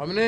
हमने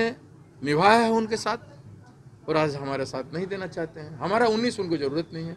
निभाया है उनके साथ और आज हमारे साथ नहीं देना चाहते हैं। हमारा उन्नीस उनको ज़रूरत नहीं है।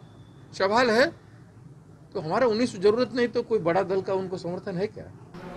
सवाल है तो हमारा उन्नीस ज़रूरत नहीं तो कोई बड़ा दल का उनको समर्थन है क्या?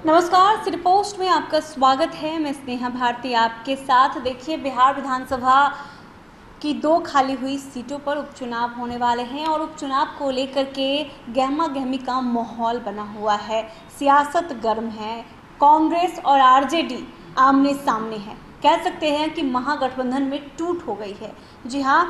नमस्कार, सिटी पोस्ट में आपका स्वागत है। मैं स्नेहा भारती आपके साथ। देखिए, बिहार विधानसभा की दो खाली हुई सीटों पर उपचुनाव होने वाले हैं और उपचुनाव को लेकर के गहमा गहमी का माहौल बना हुआ है। सियासत गर्म है। कांग्रेस और आरजेडी आमने सामने है। कह सकते हैं कि महागठबंधन में टूट हो गई है। जी हाँ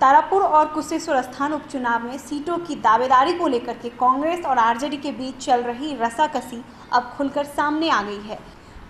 तारापुर और कुशेश्वर स्थान उपचुनाव में सीटों की दावेदारी को लेकर के कांग्रेस और आरजेडी के बीच चल रही रसाकसी अब खुलकर सामने आ गई है।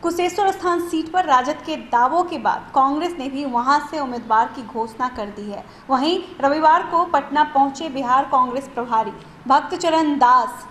कुशेश्वर स्थान सीट पर राजद के दावों के बाद कांग्रेस ने भी वहाँ से उम्मीदवार की घोषणा कर दी है। वहीं रविवार को पटना पहुँचे बिहार कांग्रेस प्रभारी भक्तचरण दास।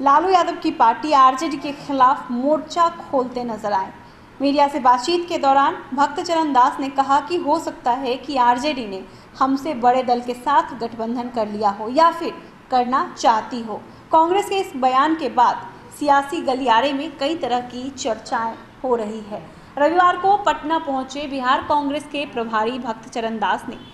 लालू यादव की पार्टी आरजेडी के खिलाफ मोर्चा खोलते नज़र आए। मीडिया से बातचीत के दौरान भक्त चरण दास ने कहा कि हो सकता है कि आरजेडी ने हमसे बड़े दल के साथ गठबंधन कर लिया हो या फिर करना चाहती हो। कांग्रेस के इस बयान के बाद सियासी गलियारे में कई तरह की चर्चाएँ हो रही है। रविवार को पटना पहुँचे बिहार कांग्रेस के प्रभारी भक्त चरण दास ने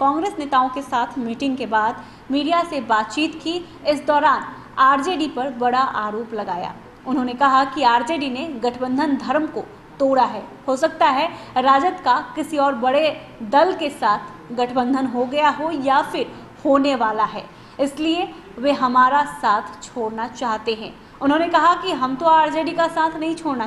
कांग्रेस नेताओं के साथ मीटिंग के बाद मीडिया से बातचीत की। इस दौरान आरजेडी पर बड़ा आरोप लगाया। उन्होंने कहा कि आरजेडी ने गठबंधन धर्म को तोड़ा है। हो सकता है राजद का किसी और बड़े दल के साथ गठबंधन हो गया हो या फिर होने वाला है। इसलिए वे हमारा साथ छोड़ना चाहते हैं। उन्होंने कहा कि हम तो आरजेडी का साथ नहीं छोड़ना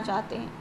चाहते हैं।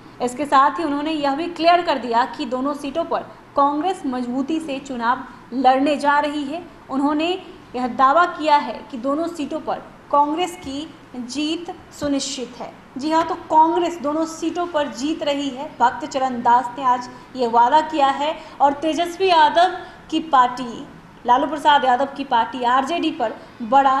इसके साथ ही उन्होंने यह भी क्लियर कर दिया कि दोनों सीटों पर कांग्रेस मजबूती से चुनाव लड़ने जा रही है। उन्होंने यह दावा किया है कि दोनों सीटों पर कांग्रेस की जीत सुनिश्चित है। जी हाँ तो कांग्रेस दोनों सीटों पर जीत रही है। भक्त चरण दास ने आज ये वादा किया है और तेजस्वी यादव की पार्टी, लालू प्रसाद यादव की पार्टी आरजेडी पर बड़ा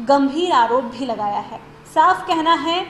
गंभीर आरोप भी लगाया है। साफ़ कहना है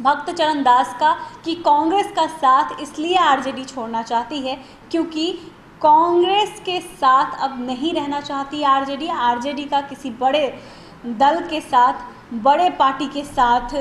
भक्त चरण दास का कि कांग्रेस का साथ इसलिए आरजेडी छोड़ना चाहती है क्योंकि कांग्रेस के साथ अब नहीं रहना चाहती आरजेडी। आरजेडी का किसी बड़े दल के साथ, बड़े पार्टी के साथ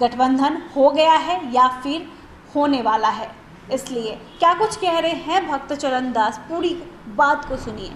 गठबंधन हो गया है या फिर होने वाला है। इसलिए क्या कुछ कह रहे हैं भक्त चरण दास? पूरी बात को सुनिए।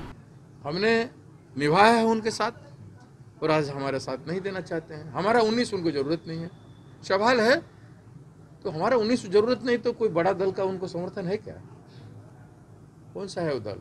हमने निभाया है उनके साथ और आज हमारे साथ नहीं देना चाहते हैं। हमारा उन्नीस उनको ज़रूरत नहीं है। सवाल है तो हमारा उन्नीस ज़रूरत नहीं तो कोई बड़ा दल का उनको समर्थन है क्या? कौन सा है वो दल?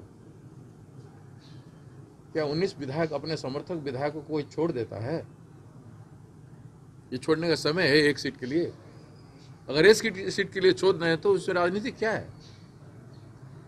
क्या उन्नीस विधायक अपने समर्थक विधायक को कोई छोड़ देता है? ये छोड़ने का समय है एक सीट के लिए। अगर एक सीट के लिए छोड़ रहे हैं तो उससे राजनीति क्या है?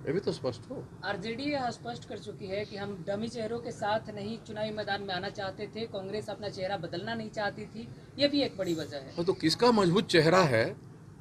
ये भी तो स्पष्ट हो। आरजेडी यह स्पष्ट कर चुकी है कि हम डमी चेहरों के साथ नहीं चुनावी मैदान में आना चाहते थे कांग्रेस अपना चेहरा बदलना नहीं चाहती थी ये भी एक बड़ी वजह है तो किसका मज़बूत चेहरा है?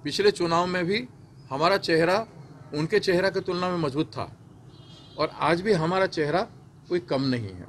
पिछले चुनाव में भी हमारा चेहरा उनके चेहरा की तुलना में मज़बूत था। और आज भी हमारा चेहरा कोई कम नहीं है।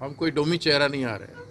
हम कोई डोमी चेहरा नहीं आ रहे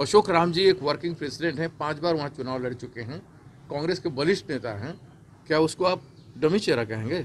अशोक राम जी एक वर्किंग प्रेसिडेंट हैं पाँच बार वहाँ चुनाव लड़ चुके हैं। कांग्रेस के वरिष्ठ नेता हैं। क्या उसको आप डमी चेहरा कहेंगे?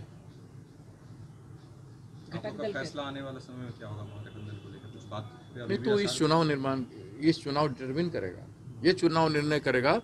फैसला आने वाला समय में क्या होगा महागठबंधन को लेकर? कुछ बात नहीं तो इस चुनाव निर्माण इस चुनाव डिटर्मिन करेगा। ये चुनाव निर्णय करेगा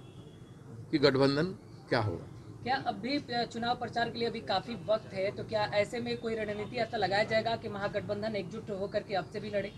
कि गठबंधन क्या होगा। क्या अभी चुनाव प्रचार के लिए अभी काफ़ी वक्त है? तो क्या ऐसे में कोई रणनीति ऐसा लगाया जाएगा कि महागठबंधन एकजुट होकर के अब से भी लड़े?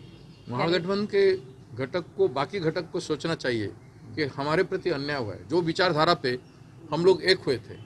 महागठबंधन के घटक को बाकी घटक को सोचना चाहिए कि हमारे प्रति अन्याय हुआ है। जो विचारधारा पे हम लोग एक हुए थे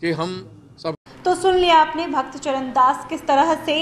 कि हम सब तो सुन लिया आपने भक्त चरण दास किस तरह से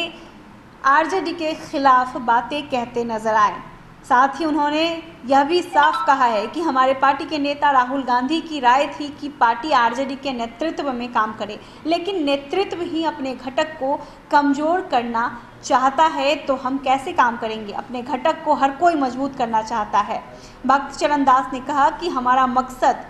आरजेडी के खिलाफ बातें कहते नज़र आए। साथ ही उन्होंने यह भी साफ़ कहा है कि हमारे पार्टी के नेता राहुल गांधी की राय थी कि पार्टी आरजेडी के नेतृत्व में काम करे, लेकिन नेतृत्व ही अपने घटक को कमज़ोर करना चाहता है तो हम कैसे काम करेंगे? अपने घटक को हर कोई मज़बूत करना चाहता है। भक्त चरण दास ने कहा कि हमारा मकसद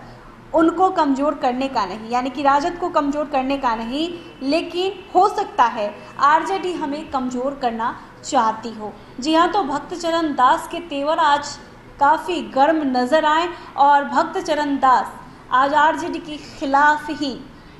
उनको कमज़ोर करने का नहीं, यानी कि राजद को कमज़ोर करने का नहीं, लेकिन हो सकता है आरजेडी हमें कमज़ोर करना चाहती हो। जी हाँ तो भक्त चरण दास के तेवर आज काफ़ी गर्म नज़र आए और भक्त चरण दास आज आरजेडी के खिलाफ ही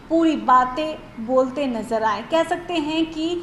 पूरी बातें बोलते नज़र आए। कह सकते हैं कि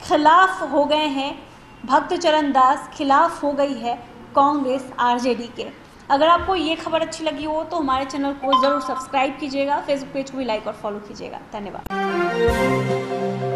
खिलाफ हो गए हैं भक्त चरण दास खिलाफ हो गई है कांग्रेस आरजेडी के। अगर आपको ये खबर अच्छी लगी हो तो हमारे चैनल को ज़रूर सब्सक्राइब कीजिएगा फेसबुक पेज को भी लाइक और फॉलो कीजिएगा। धन्यवाद।